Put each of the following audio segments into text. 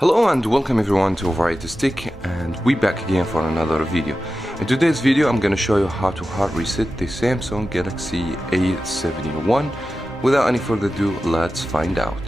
Hello and welcome everyone to Varieties Teck and we back again for another video. In today's video I'm gonna show you how to hard reset the Samsung Galaxy A71. Without any further ado, let's find out.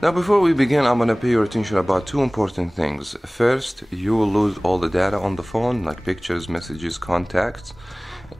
Now before we begin I'm gonna pay your attention about two important things. First, you will lose all the data on the phone like pictures, messages, contacts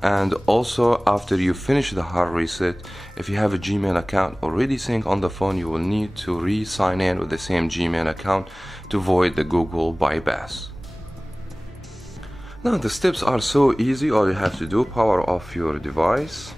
and also after you finish the hard reset if you have a Gmail account already synced on the phone you will need to re-sign in with the same Gmail account to avoid the Google bypass. Now the steps are so easy all you have to do power off your device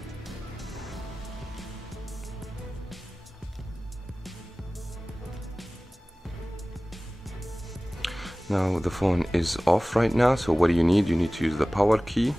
Now the phone is off right now, so what do you need? You need to use the power key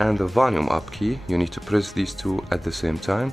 and the volume up key. You need to press these two at the same time.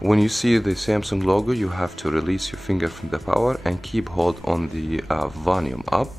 When you see the Samsung logo, you have to release your finger from the power and keep hold on the uh, volume up.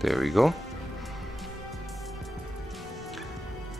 There we go.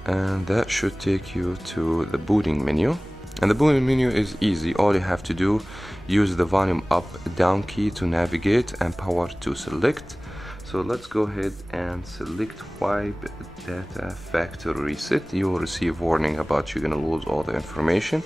And that should take you to the booting menu and the booting menu is easy all you have to do use the volume up down key to navigate and power to select so let's go ahead and select wipe data factory reset you will receive warning about you're gonna lose all the information.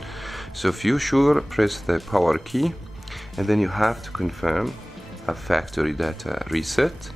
So if you sure press the power key and then you have to confirm a factory data reset.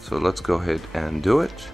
So let's go ahead and do it.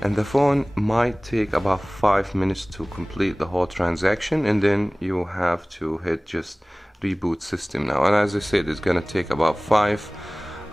And the phone might take about five minutes to complete the whole transaction and then you have to hit just reboot system now. And as I said it's gonna take about five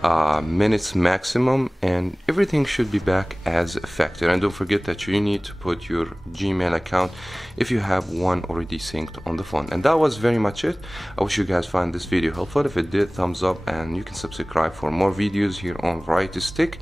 uh, minutes maximum and everything should be back as affected. And don't forget that you need to put your Gmail account if you have one already synced on the phone. And that was very much it. I wish you guys find this video helpful. If it did thumbs up and you can subscribe for more videos here on Varieties Teck.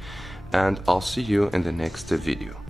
And I'll see you in the next video.